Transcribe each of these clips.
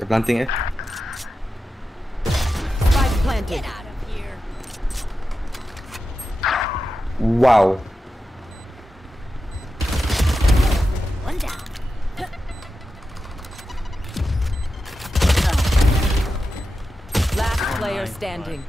They're planting it. Spike planted. out of here. Wow. One down. Last player standing.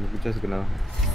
We're just gonna.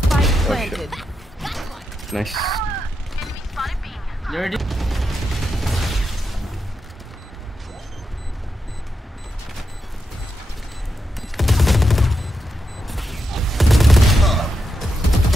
Spike oh, shit. planted. Nice. You already.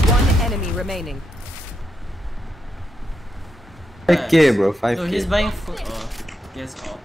One enemy remaining. 5k, bro. 5k. No, he's buying food. Oh, yes, oh. all.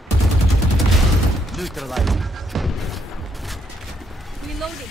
Reloading.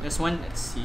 There's one at C.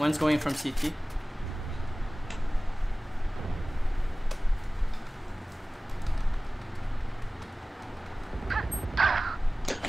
One's going from CT.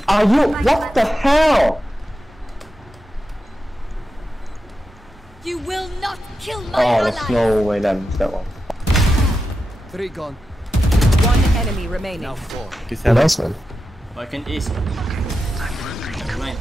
Are you? What the hell? You will not kill my Oh, ally. there's no way that missed that one. Three gone. One enemy remaining. Now four. Okay, seven. Nice one. I can ace. Never mind.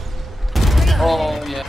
Oh, yeah.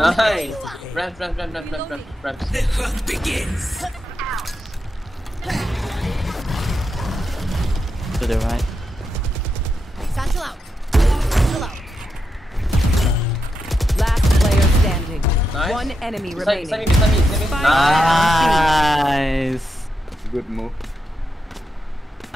Spike down. Nice! Ramps, ramps, ramps, ramps, ramps, ramps, ramps. To the right. Satchel out. Satchel out. Last player standing. Nice. One enemy Beside me, remaining. beside me, beside me, beside me. Spike Nice. Good move.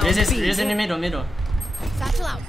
This is, this is in the middle, middle. Satchel out.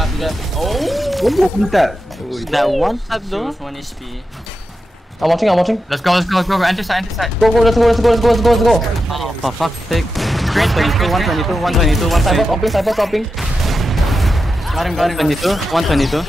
Yeah, yeah. Oh! Oh, that. Oh, That one tap though. was 1 HP. I'm watching, I'm watching. Let's go, let's go, let's go, go. Enter side, enter side. Go, go, let's go, let's go, let's go, let's go, let's go. Oh, for fuck's sake. Screen, screen, screen, 122, 122, Cypher 122, stopping, Cypher stopping. Got him, got him. 122, 122.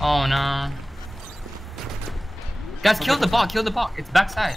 Oh no. Guys, kill the bot, kill the bot. It's backside.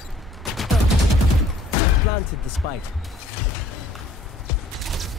Planted the spike.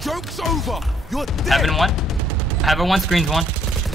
Joke's over. You're dead. Heaven one. Heaven one, screens one.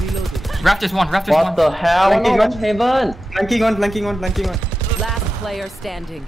Reloading. Rafters one, Rafters What one. the hell? Flanking No, one. Heaven. Flanking on, flanking on, flanking on. Last player standing.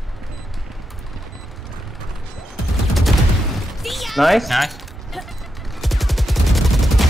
Nice. Nice.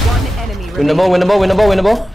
One enemy. Winnable, winnable, winnable, winnable.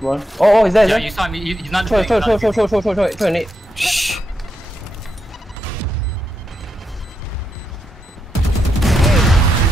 One. Oh, oh, is that, is Yeah, that? you saw me. He's not. Throw it, throw he's it, throw not- it, throw it,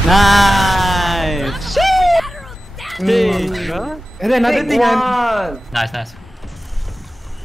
Nice. Big, bro. And then another Big thing, man. one. Nice, nice.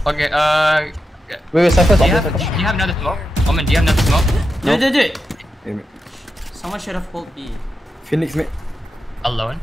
Okay, uh. Wait, wait, Cypher, Do you have, do you have another smoke? Omen, do you have another smoke? Dude, dude, dude. Hey, mate. Someone should have pulled B. Phoenix, mate. Alone.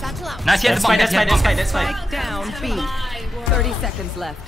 Satchel out. Nice, he has That's the fine, bomb. that's fine, that's fine, that's fine. Down. B. 30 seconds left.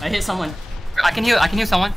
I hit someone. I can heal, I can heal someone.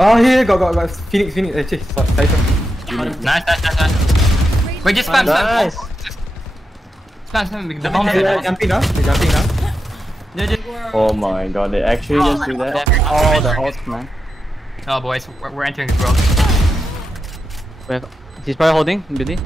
Oh, here, got, got, got. Phoenix, Phoenix. Eh, chase. Cypher. Got. Nice, nice, nice, nice. Wait, just spam, spam. Nice. Spam, spam. The bomb's They're jumping now. They're jumping now. Dude, dude. Oh my god, they actually just do that? Oh, the ult, man. Oh, boys, we're, we're entering his world. Wait, he's probably holding, Billy.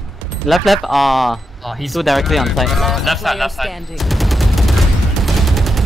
Left, left, ah. Oh, he's two directly on site. Last Left side, left side. standing.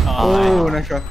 Oh, nice shot.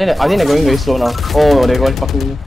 I think, I think they're going very slow now. Oh, they're going fucking.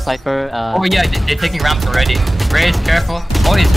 Cypher, uh. Oh yeah, they, they're taking ramps already. Raze, careful. Oh, he's.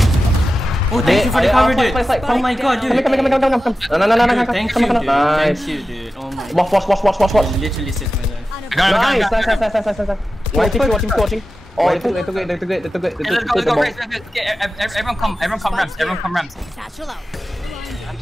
Oh, thank you for the cover, dude. fight, fight, fight. Oh my god, dude. Come, come, come, come, come, come, come. No, no, no, no, no, come, Thank come, you, come, dude. Nice. Thank you, dude. Oh my god. Watch, watch, watch, watch, watch, watch. Literally saved my life. I got him, I Nice, got him, nice, nice, nice, nice, nice, nice. Watching, watching, watching. Oh, they took, they took it, they took it, they took it, they Okay, took let's go, it, let's the go, Raze, Raze, Raze. Okay, ev- ev- everyone come, everyone come ramps, everyone come ramps. Satchel out.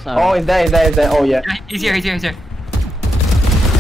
Oh, is there, is there, is there? Oh, yeah. Yeah, He's here, he's here, he's here.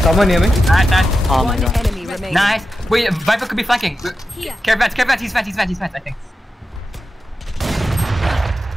Someone near me. Nice, nice. Oh my One god. enemy remaining. Nice. Wait, Viper could be flanking. Here. Care Vance, Care Vance, he's Vance, he's Vance, he's Vance, I think.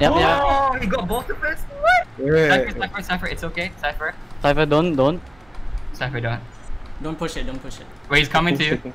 Yep, yep. Oh, he got both of us. What? Yeah. Cypher, Cypher, Cypher, it's okay. Cypher, Cypher, don't, don't. Cypher, don't. Don't push it, don't push it. Wait, he's coming to you.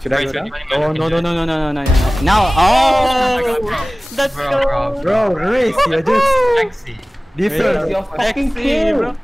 Should I go down? Oh, no, no, no, no, no, no, no, no. Now, Oh my god, oh! bro. Let's Bro, go! bro. Bro, race. You're just. Sexy. Raze, Different. you're fucking XP, king. bro.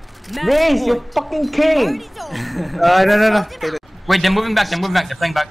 Raze, you're fucking king. Uh, no, no, no. Wait, they're moving back. They're moving back. They're playing back.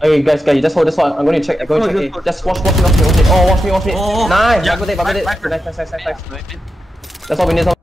Hey guys, guys, just hold this one. I'm going to check. I'm going to check. A. Just watch, watch me, watch me, watch me. Oh, watch me, watch me. Oh. Nice. Yeah, Back with it, back with it. right, right. Nice, nice, nice, nice, nice. That's all we need. That's all.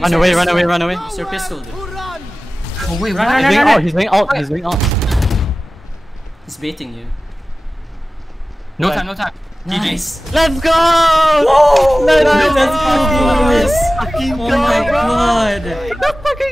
Run away, run away, run away. It's your pistol, dude. Oh wait, run, He's run, going out, he's going out, he's going out. He's baiting you. No time, no time. GG. Nice. Let's go! Oh, Let's let's go! go, boys. Oh fucking Oh go, my bro. god.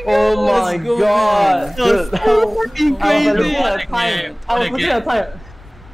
Oh my Let's go, god. That's Dude. so fucking I was crazy. looking at What a time. game. I was What a looking at game. time.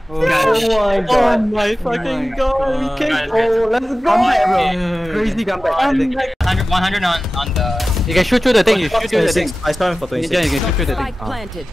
Oh, Oh my Oh god. my oh oh fucking my god, we God. can Guys, Oh, let's go. Comeback, bro. Dude. Crazy comeback. I think. 100, 100 on, on the. You can shoot through the thing, you shoot through the thing. I saw him for Ninja, 26. you can shoot through the thing. Spike planted.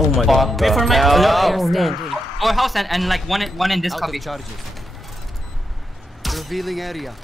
Oh my god. Fuck. Wait for my- hell. Player standing. Oh, Our house and, and like one in, one in this Out copy. charges. Revealing area.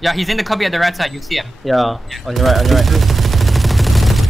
Yeah, he's in the cubby at the right side. You see him. Yeah, yeah. on your right, on your right.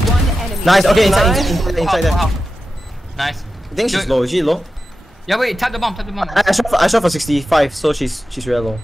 One enemy. Nice, okay, inside, Nice. inside, inside, Wow, there. wow. Nice. I think she's Good. low, is she low? Yeah, wait. Tap the bomb. Tap the bomb. I, I shot for, I shot for 65, so she's she's real low.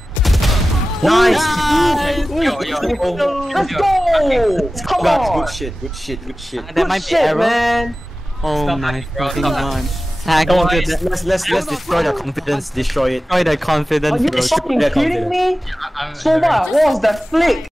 Nice! Yo, yo, yo. Let's go. Come Congrats, on. good shit, good shit, good shit. That Good might be shit, arrow. man. Oh Stop my hacking, bro. fucking Stop god. Hack Come on, Nice. let's let's let's, let's destroy their confidence, destroy it. Destroy the confidence, Are you bro. fucking Yeah, kidding me? I'm- So what? What was that flick?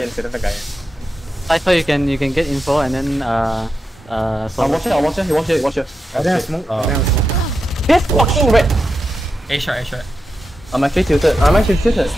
I thought you can you can get info and then uh uh so I'll watch it, I'll watch it, you watch it, watch it. I think I smoke. I think I smoke. This fucking red. A shot, A shot. I'm actually tilted. I'm actually tilted.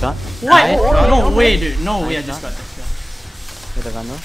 Nice shot. What? Nice. No way, dude. No way, I just shot. got this. With the gun though.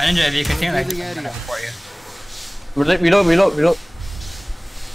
Ninja, if you continue like this, I'm gonna area. you. Reload, reload, reload, reload.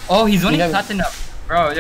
Oh, he's only You never- platinum. Bro,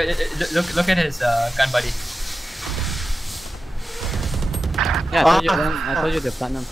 look look at his uh, gun buddy. Yeah, I told you then. I told you the platinum.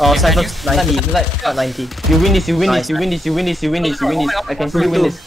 Oh, Cypher's 90, Inside, inside. not 90. You win this, you win Nice. this, you win this, you win this, you win this, you win this. I can see you win this.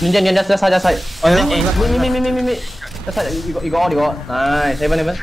Ninja, ninja, just side, just side. Oh, yeah, Me, me, me, me, me, me, me. Just side, you got, you got all, you got all. Nice, heaven, heaven.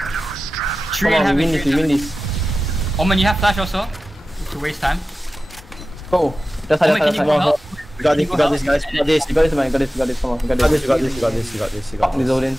Tree Come on, we heavy. win this, we win this. Omen, you have flash also. To waste time. Go. Just side, Omen, just can side, you just go side. help? You got this, you got this, guys. You got this, You got this, man, you got this, you got this, come on, you got you got this, this. you got this, you got this, you got this, you got Fuck this. this Odin.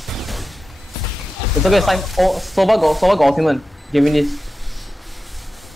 It's okay, Simon. Oh, Sova got, Sova got ultimate. Give me this.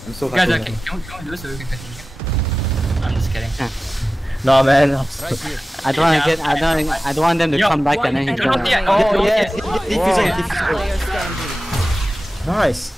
I'm so You guys, happy. okay, can we, can we do this so we can continue? I'm just kidding. Hmm. Nah, man. Right. I don't want Yeah. to get. I don't. I don't want them to Yo, come back and then he's You're gonna. Oh, yes. yet. Diffuser, Last diffuser. player standing. Nice.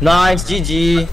Nice, GG.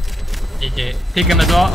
GG. Pick him as well.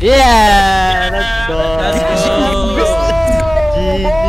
Yeah, let's go. Let's